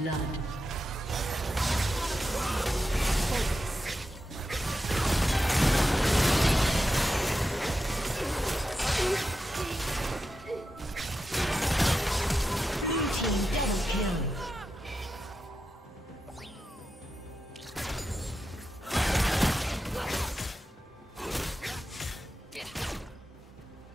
blood.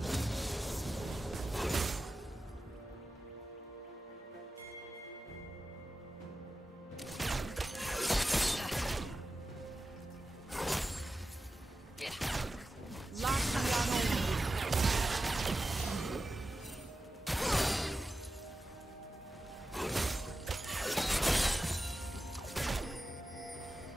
Fall.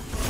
Stop.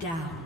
Down.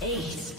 Ace.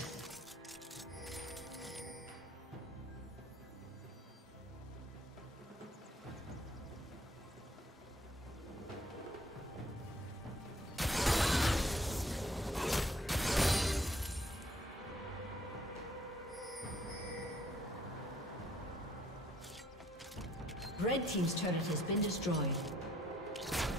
Red Team's turret has been destroyed.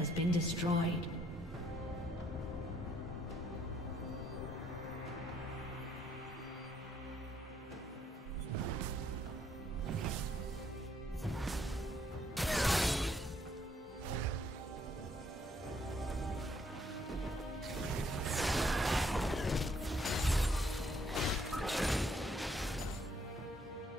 Has been destroyed.